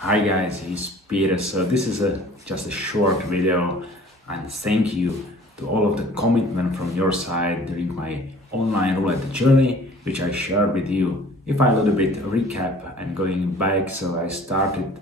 Hi guys, it's Peter. So this is a just a short video and thank you to all of the commitment from your side during my online roulette journey, which I shared with you. If I a little bit recap and going back, so I started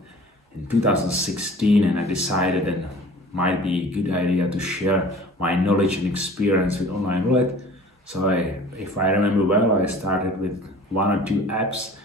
in 2016 and I decided that it might be a good idea to share my knowledge and experience with online roulette. So I, if I remember well, I started with one or two apps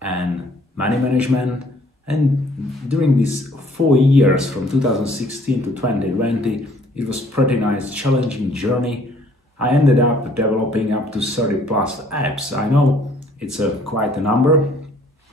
and money management. And during these four years, from 2016 to 2020, it was pretty nice, challenging journey. I ended up developing up to 30 plus apps. I know it's a quite a number,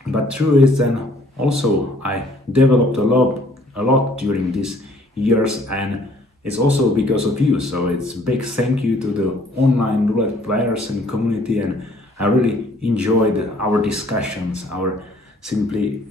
but true is then also I developed a lot, a lot during these years, and it's also because of you. So it's big thank you to the online roulette players and community and I really enjoyed our discussions, our simply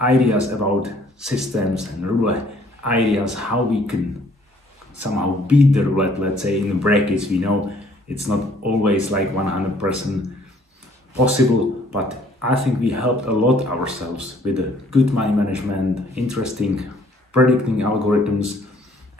ideas about systems and roulette ideas, how we can somehow beat the roulette, let's say in the brackets, we know it's not always like 100% possible, but I think we helped a lot ourselves with a good money management, interesting predicting algorithms,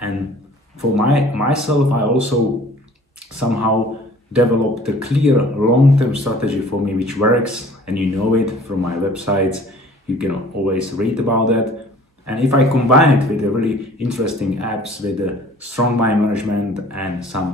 and for my myself, I also somehow developed a clear long-term strategy for me which works and you know it from my websites you can always read about that and if i combine it with a really interesting apps with a strong mind management and some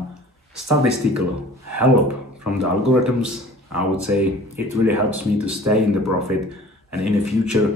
statistical help from the algorithms i would say it really helps me to stay in the profit and in the future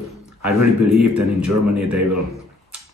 i really believe that in germany they will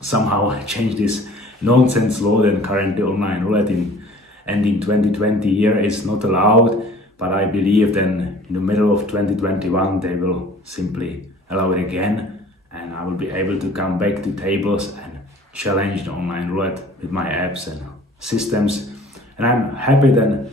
somehow change this nonsense law that currently online roulette in ending 2020 year is not allowed. But I believe then in the middle of 2021 they will simply allow it again, and I will be able to come back to tables and challenge the online roulette with my apps and systems. And I'm happy that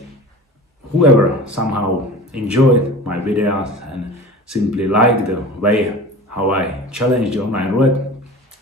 whoever somehow enjoyed my videos and simply liked the way how I challenge the online roulette,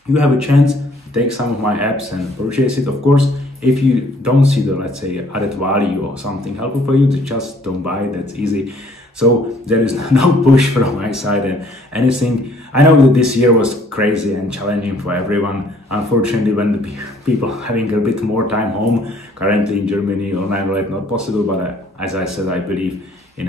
you have a chance to take some of my apps and purchase it. Of course, if you don't see the let's say added value or something helpful for you to just don't buy. That's easy. So there is no push from my side. And anything i know that this year was crazy and challenging for everyone. Unfortunately when the people having a bit more time home currently in germany online roulette not possible. But uh, as i said i believe in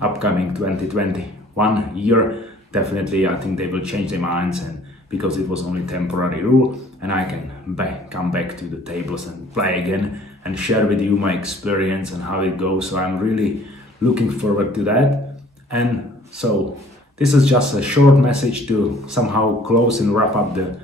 upcoming 2021 year definitely i think they will change their minds and because it was only temporary rule and I can back, come back to the tables and play again and share with you my experience and how it goes. So I'm really looking forward to that. And so this is just a short message to somehow close and wrap up the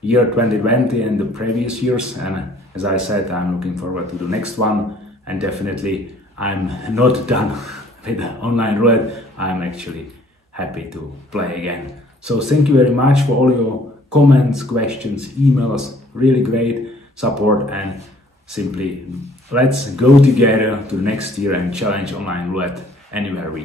year 2020 and the previous years. And as I said, I'm looking forward to the next one. And definitely I'm not done with online roulette. I'm actually happy to play again. So thank you very much for all your comments, questions, emails, really great support and simply let's go together to next year and challenge online roulette anywhere we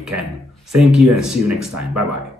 can. Thank you and see you next time. Bye bye.